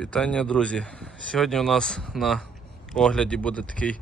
Вітання, друзі! Сьогодні у нас на огляді буде такий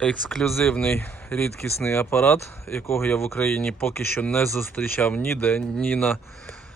ексклюзивний рідкісний апарат, якого я в Україні поки що не зустрічав ніде, ні на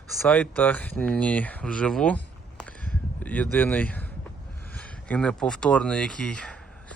сайтах, ні вживу. Єдиний і неповторний, який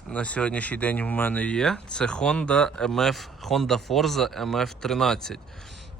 на сьогоднішній день в мене є, це Honda MF, Honda Forza MF13.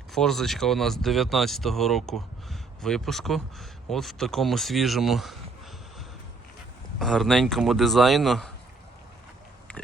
Форзочка у нас 19-го року випуску. От в такому свіжому, гарненькому дизайну.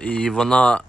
І вона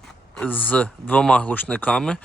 з двома глушниками.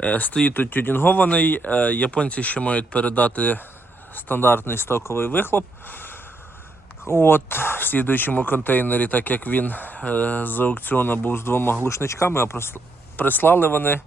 Е, Стоїть тут тюнінгований. Е, Японці ще мають передати стандартний стоковий вихлоп. От, в слідуючому контейнері, так як він е, з аукціону був з двома глушничками, а прислали вони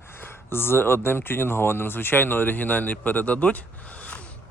з одним тюнінгованим. Звичайно, оригінальний передадуть.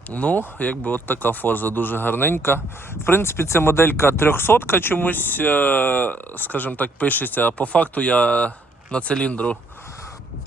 Ну, якби от така форза дуже гарненька. В принципі, це моделька 300 чомусь, е, скажімо так, пишеться. А по факту я на циліндру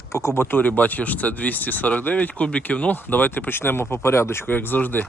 по кубатурі бачив, що це 249 кубіків. Ну, давайте почнемо по порядочку, як завжди.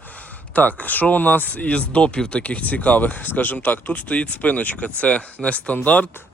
Так, що у нас із допів таких цікавих? Скажімо так, тут стоїть спиночка. Це не стандарт,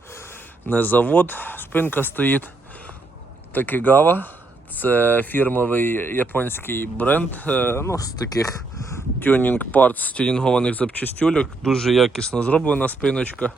не завод. Спинка стоїть Такигава. Це фірмовий японський бренд е, ну, з таких тюнінг парт з тюнінгованих запчастюльок. Дуже якісно зроблена спиночка.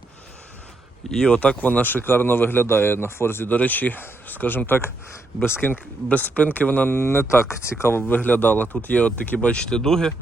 І отак вона шикарно виглядає на форзі. До речі, скажімо так, без, без спинки вона не так цікаво виглядала. Тут є от такі, бачите, дуги,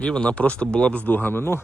і вона просто була б з дугами. Ну,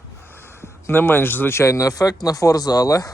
не менш звичайно ефектна форза, але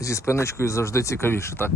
зі спиночкою завжди цікавіше. Так.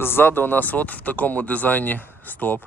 Ззаду у нас от в такому дизайні стоп.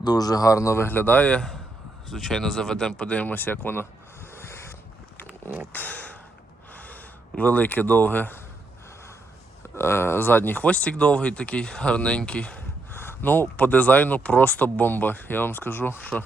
Дуже гарно виглядає. Звичайно, заведемо, подивимося, як воно. От. Велике довге. Е, задній хвостик довгий, такий гарненький. Ну, по дизайну просто бомба. Я вам скажу, що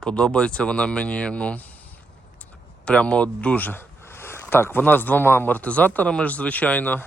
подобається вона мені, ну, прямо дуже. Так, вона з двома амортизаторами ж, звичайно.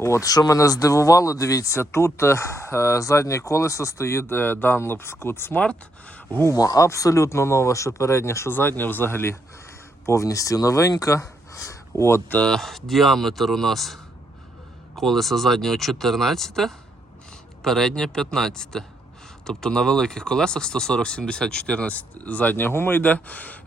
От, що мене здивувало, дивіться, тут е, е, заднє колесо стоїть е, Dunlop Scoot Smart. Гума абсолютно нова, що передня, що задня взагалі повністю новенька. От, е, діаметр у нас колеса заднього 14, переднє 15. Тобто на великих колесах 140 70 14 задня гума йде.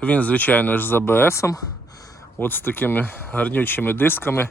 Він, звичайно ж, з ABS. От з такими гарнючими дисками.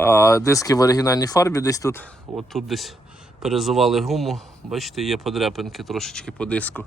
А диски в оригінальній фарбі десь тут, от тут десь перезували гуму. Бачите, є подряпинки трошечки по диску.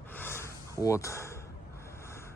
От.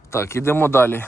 Так, ідемо далі.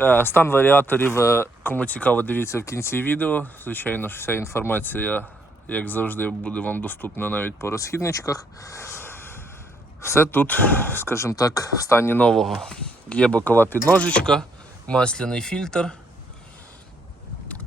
Е, Стан варіаторів, е, кому цікаво, дивіться в кінці відео. Звичайно ж, вся інформація, як завжди, буде вам доступна навіть по розхідничках. Все тут, скажімо так, в стані нового. Є бокова підножечка, масляний фільтр.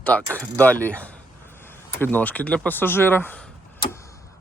Так, далі підножки для пасажира.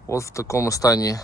От в такому стані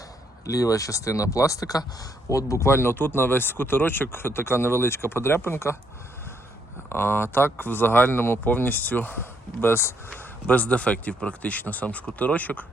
ліва частина пластика. От буквально тут на весь скутерочок така невеличка подряпинка. А так в загальному повністю без, без дефектів практично сам скутерочок.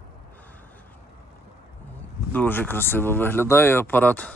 Дуже красиво виглядає апарат.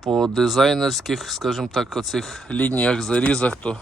По дизайнерських, скажімо так, оцих лініях, зарізах, то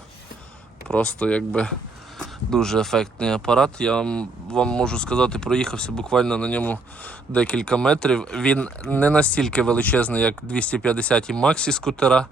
просто якби дуже ефектний апарат. Я вам, вам можу сказати, проїхався буквально на ньому декілька метрів. Він не настільки величезний, як 250 і Maxi скутера.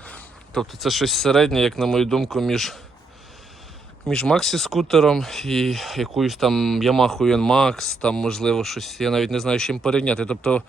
Тобто це щось середнє, як на мою думку, між, між Maxi скутером і якоюсь там Yamaha NMAX, там можливо щось, я навіть не знаю з чим порівняти. Тобто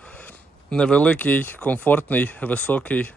невеликий, комфортний, високий,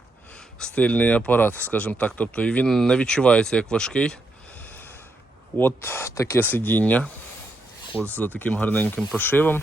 стильний апарат, скажімо так. Тобто він не відчувається як важкий. От таке сидіння. От за таким гарненьким пошивом.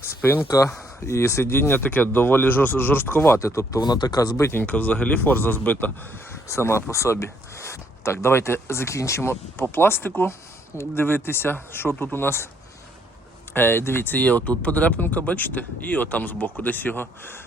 Спинка і сидіння таке доволі жорст- жорстковате. Тобто вона така збитенька взагалі, форза збита сама по собі. Так, давайте закінчимо по пластику. Дивитися, що тут у нас. Е, дивіться, є отут подряпинка, бачите? І отам збоку десь його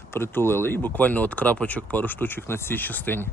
притулили. І буквально от крапочок, пару штучок на цій частині.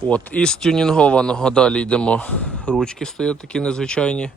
От, із тюнінгованого далі йдемо. Ручки стоять такі незвичайні.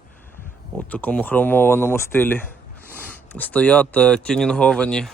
У такому хромованому стилі. Стоять е, тюнінговані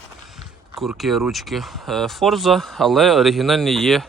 курки, ручки е, Forza, але оригінальні є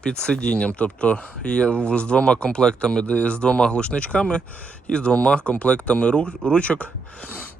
під сидінням. Тобто є з двома комплектами, з двома глушничками і з двома комплектами ручок.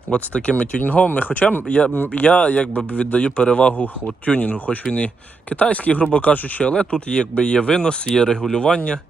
От з такими тюнінговими. Хоча я, я якби віддаю перевагу от, тюнінгу, хоч він і китайський, грубо кажучи, але тут якби є винос, є регулювання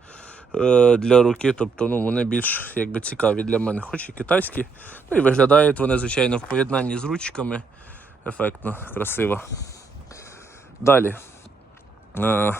е, для руки. Тобто ну, вони більш якби, цікаві для мене, хоч і китайські. Ну і виглядають вони, звичайно, в поєднанні з ручками ефектно, красиво. Далі. Е,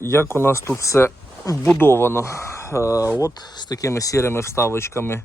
як у нас тут все вбудовано? Е, от з такими сірими вставочками.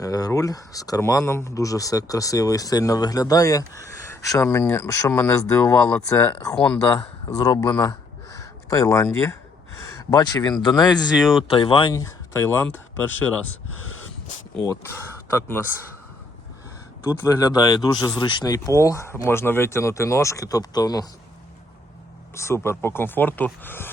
Е, Руль з карманом, дуже все красиво і сильно виглядає. Що, мені, що мене здивувало, це Honda зроблена в Таїланді. Бачив Індонезію, Тайвань, Таїланд перший раз. От, так у нас тут виглядає дуже зручний пол, можна витягнути ножки, тобто ну, супер по комфорту.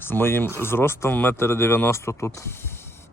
З моїм зростом 1,90 м тут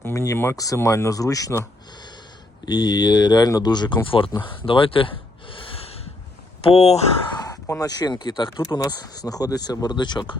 мені максимально зручно і реально дуже комфортно. Давайте по, по начинці. Так, тут у нас знаходиться бардачок.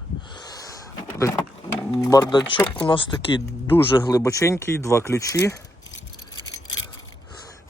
Бардачок у нас такий дуже глибоченький, два ключі.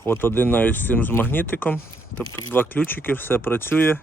От один навіть з цим з магнітиком. Тобто два ключики, все працює.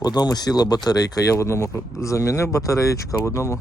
В одному сіла батарейка. Я в одному замінив батареєчку, а в одному.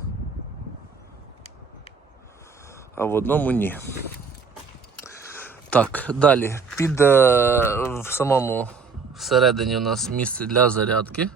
А в одному ні. Так, далі. Під е, в самому всередині у нас місце для зарядки.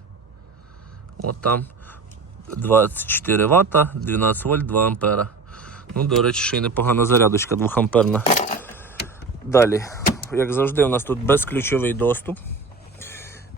От там 24 Вт, 12 вольт, 2 ампера. Ну, до речі, ще й непогана зарядочка 2 амперна. Далі, як завжди, у нас тут безключовий доступ.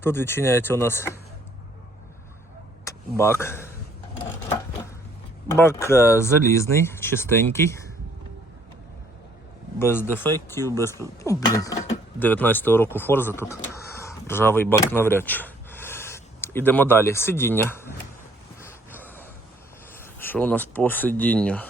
Тут відчиняється у нас бак. Бак е, залізний, чистенький, без дефектів, без. Ну, блін, 19-го року Форза тут ржавий бак навряд чи. Ідемо далі. Сидіння. Що у нас по сидінню?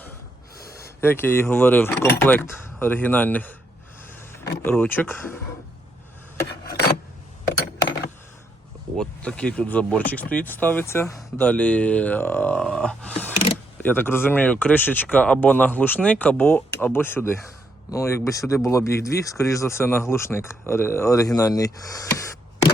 Як я і говорив, комплект оригінальних ручок. От такий тут заборчик стоїть, ставиться. Далі, я так розумію, кришечка або на глушник, або, або сюди. Ну, якби сюди було б їх дві, скоріш за все, на глушник оригінальний,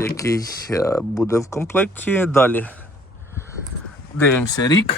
який е, буде в комплекті. Далі дивимося рік.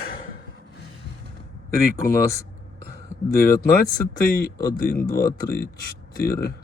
Рік у нас 19, 1, 2, 3, 4.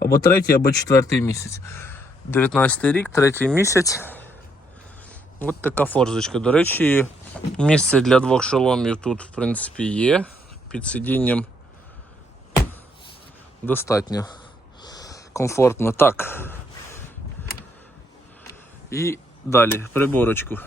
Або третій, або четвертий місяць. 19 рік, третій місяць. От така форзочка. До речі, місце для двох шоломів тут, в принципі, є. Під сидінням достатньо комфортно. Так. І далі приборочку.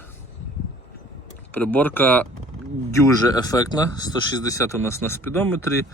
Приборка дуже ефектна. 160 у нас на спідометрі,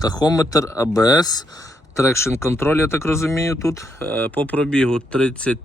тахометр, АБС, трекшн контроль, я так розумію, тут. Е, По пробігу 30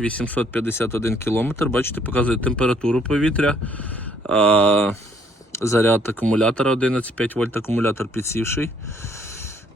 851 км. Бачите, показує температуру повітря. Е, Заряд акумулятора 11,5 вольт акумулятор підсівший.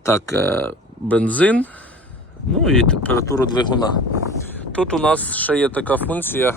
Так, е, бензин. Ну і температуру двигуна. Тут у нас ще є така функція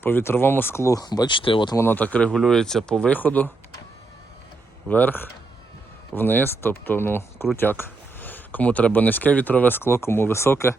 по вітровому склу. Бачите, от воно так регулюється по виходу, вверх, вниз, тобто ну, крутяк. Кому треба низьке вітрове скло, кому високе.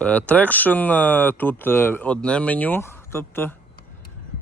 Е, Трекшн, е, тут одне меню, тобто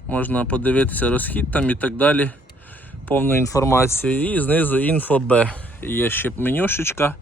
можна подивитися розхід там і так далі. Повну інформацію. І знизу інфо Б. Є ще менюшечка.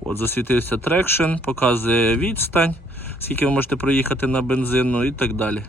От засвітився трекшн, показує відстань, скільки ви можете проїхати на бензину і так далі.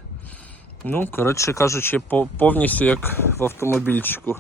Ну, коротше кажучи, повністю як в автомобільчику.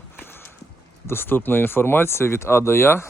Доступна інформація від А до Я.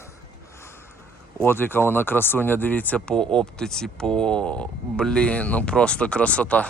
От яка вона красуня, дивіться по оптиці, по блін, ну просто красота.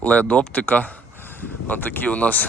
LED оптика. Отакі у нас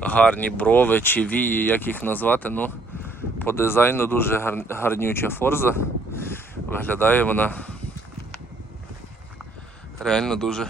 гарні брови чи вії, як їх назвати. Ну, по дизайну дуже гар- гарнюча форза. Виглядає вона реально дуже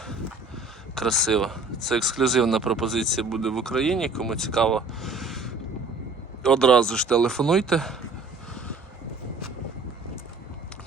красива. Це ексклюзивна пропозиція буде в Україні. Кому цікаво, одразу ж телефонуйте.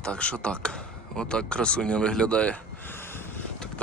Так що так. Отак красуня виглядає.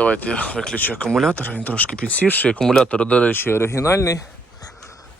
Давайте я виключу акумулятор, він трошки підсівший. Акумулятор, до речі, оригінальний.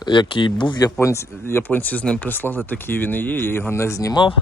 Який був, японці, японці з ним прислали, такий він і є, я його не знімав.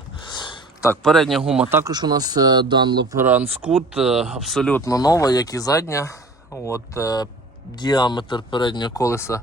Так, передня гума також у нас Dunlop Run Scoot, абсолютно нова, як і задня. От, е, діаметр переднього колеса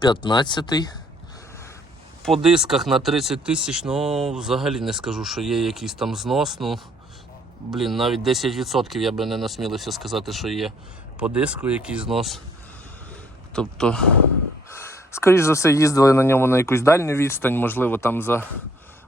15. По дисках на 30 тисяч, ну взагалі не скажу, що є якийсь там знос. Ну, блін, навіть 10% я би не насмілився сказати, що є по диску якийсь знос. Тобто, скоріш за все, їздили на ньому на якусь дальню відстань, можливо, там за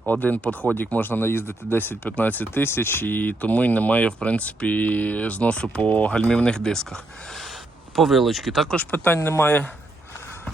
один подходик можна наїздити 10-15 тисяч, і тому і немає, в принципі, зносу по гальмівних дисках. По вилочці також питань немає.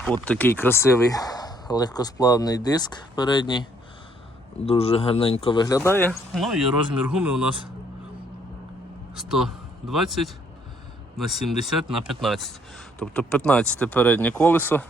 От такий красивий легкосплавний диск передній. Дуже гарненько виглядає. Ну і розмір гуми у нас 120 на 70 на 15. Тобто 15 переднє колесо.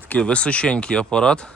Такий височенький апарат.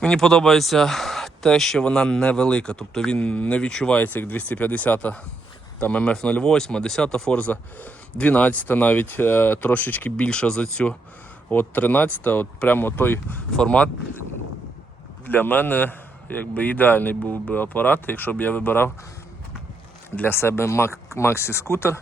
Мені подобається те, що вона невелика, тобто він не відчувається як 250 там MF08, 10 Форза, 12 навіть е, трошечки більша за цю. От 13, от прямо той формат для мене якби ідеальний був би апарат, якщо б я вибирав для себе Мак- Maxi скутер.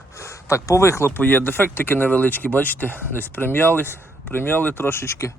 Так, по вихлопу є дефектики невеличкі, бачите, десь прим'ялись, прим'яли трошечки.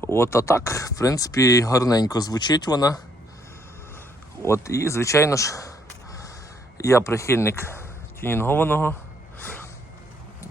От, а так, в принципі, гарненько звучить вона. От, і, звичайно ж, я прихильник тюнінгованого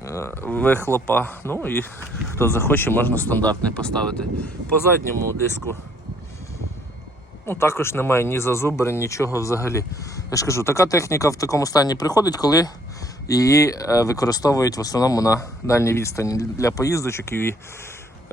е, вихлопа. Ну і хто захоче, можна стандартний поставити. По задньому диску. Ну, також немає ні зазубрень, нічого взагалі. Я ж кажу, така техніка в такому стані приходить, коли її е, використовують в основному на дальній відстані для поїздочок. І,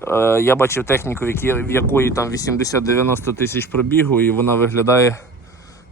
е, я бачив техніку, в, якої там 80-90 тисяч пробігу, і вона виглядає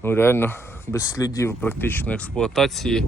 ну, реально без слідів практично експлуатації.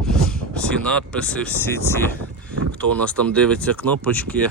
Всі надписи, всі ці, хто у нас там дивиться, кнопочки,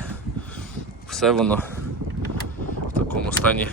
все воно в такому стані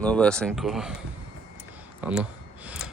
новесенького. Ану. ну.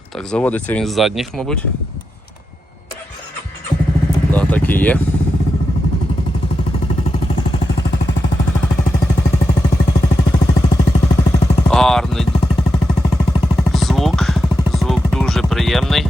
Так, заводиться він з задніх, мабуть. Да, так і є. Гарний звук, звук дуже приємний.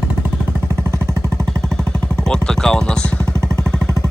От така у нас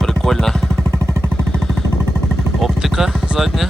прикольна оптика задня.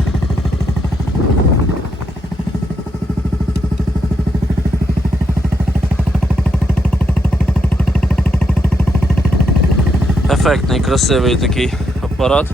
Ефектний, красивий такий апарат.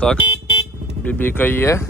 Так, бібіка є.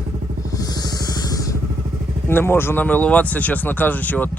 Не можу намилуватися, чесно кажучи, от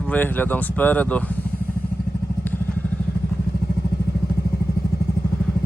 виглядом спереду.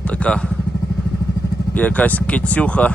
Така якась кицюха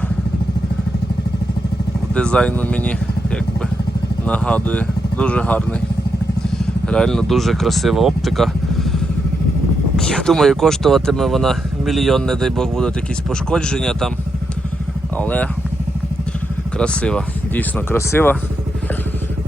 в дизайну мені якби нагадує. Дуже гарний. Реально дуже красива оптика. Думаю, коштуватиме вона мільйон, не дай Бог, будуть якісь пошкодження там. Але красива, дійсно красива.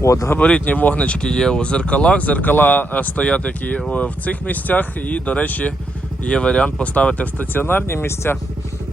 От, габаритні вогнички є у зеркалах. Зеркала е, стоять які в цих місцях і, до речі, є варіант поставити в стаціонарні місця.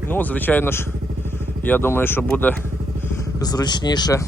Ну, звичайно ж, я думаю, що буде зручніше.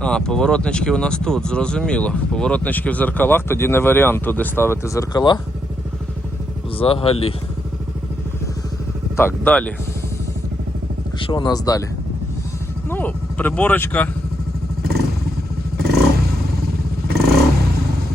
А, поворотнички у нас тут, зрозуміло. Поворотнички в зеркалах, тоді не варіант туди ставити зеркала. Взагалі. Так, далі. Що у нас далі? Ну, приборочка.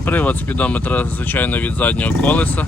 Привод спідометра, звичайно, від заднього колеса.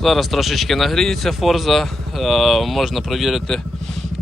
Зараз трошечки нагріється форза, е, можна провірити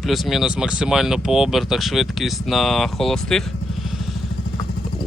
плюс-мінус максимально по обертах швидкість на холостих.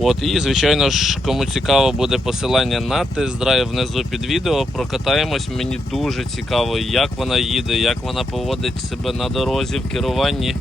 От, і, звичайно ж, кому цікаво буде посилання на тест-драйв внизу під відео. Прокатаємось. Мені дуже цікаво, як вона їде, як вона поводить себе на дорозі, в керуванні.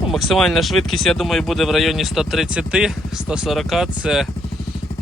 Ну, максимальна швидкість, я думаю, буде в районі 130-140. Це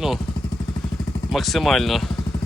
ну, максимально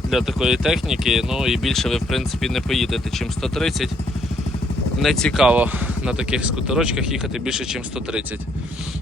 для такої техніки. Ну і більше ви в принципі не поїдете, чим 130. не цікаво на таких скутерочках їхати більше, ніж 130.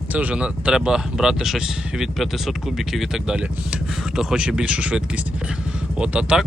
Це вже треба брати щось від 500 кубіків і так далі. Хто хоче більшу швидкість. От а так.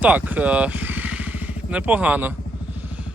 Так, е, непогано.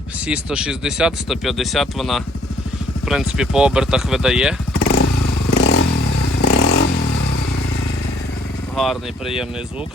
Всі 160, 150 вона, в принципі, по обертах видає. Гарний, приємний звук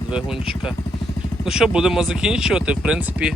двигунчика. Ну що, будемо закінчувати. В принципі,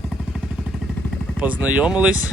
познайомились.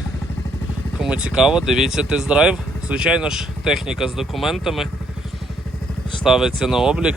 Кому цікаво, дивіться тест-драйв. Звичайно ж, техніка з документами ставиться на облік.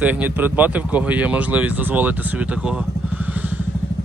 Встигніть придбати, в кого є можливість дозволити собі такого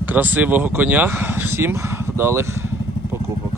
красивого коня. Всім вдалих покупок.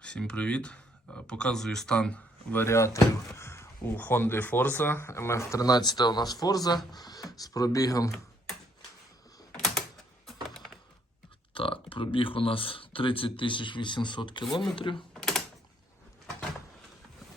Всім привіт! Показую стан варіаторів у Honda Forza. MF13 у нас Forza з пробігом. Так, пробіг у нас 30 800 кілометрів.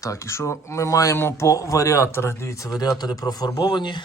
Так, і що ми маємо по варіаторах? Дивіться, варіатори профарбовані,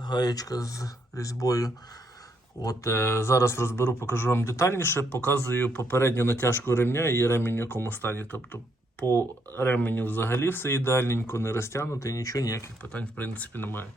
гаєчка з різьбою. От е, Зараз розберу, покажу вам детальніше. Показую попередню натяжку ремня і ремінь в якому стані. Тобто по ременю взагалі все ідеальненько, не розтягнуте, нічого, ніяких питань в принципі немає.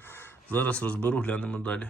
Зараз розберу, глянемо далі.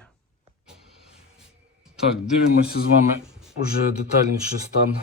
Так, дивимося з вами вже детальніше стан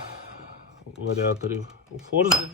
варіаторів у Форзі.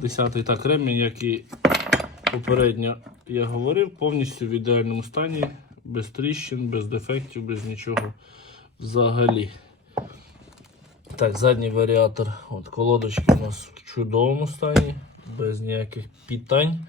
10 так ремінь, як і попередньо я говорив, повністю в ідеальному стані, без тріщин, без дефектів, без нічого взагалі. Так, задній варіатор. От колодочки у нас в чудовому стані, без ніяких питань.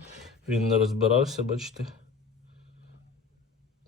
Він не розбирався, бачите?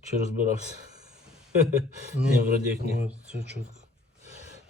Чи розбирався? Ні, вроді як ні.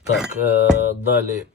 Так, е, далі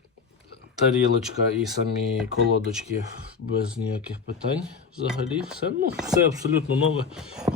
тарілочка і самі колодочки без ніяких питань. Взагалі, все, ну, все абсолютно нове.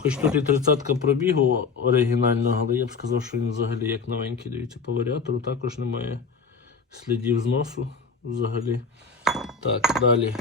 Хоч тут і 30-ка пробігу оригінального, але я б сказав, що він взагалі як новенький. Дивіться, по варіатору також немає слідів зносу взагалі. Так, далі.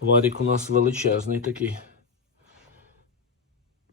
Варік у нас величезний такий.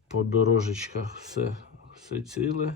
По дорожечках все, все ціле,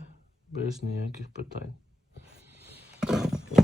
без ніяких питань.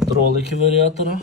Ролики варіатора.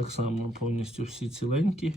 Так само повністю всі ціленькі.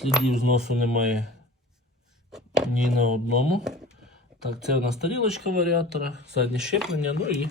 Слідів зносу немає ні на одному. Так, це у нас тарілочка варіатора, заднє щеплення, ну і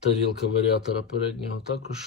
тарілка варіатора переднього також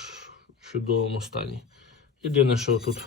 в чудовому стані. Єдине, що тут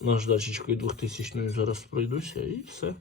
наждачечкою 2000 зараз пройдуся і все.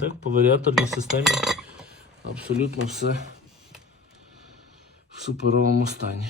Так, по варіаторній системі абсолютно все в суперовому стані.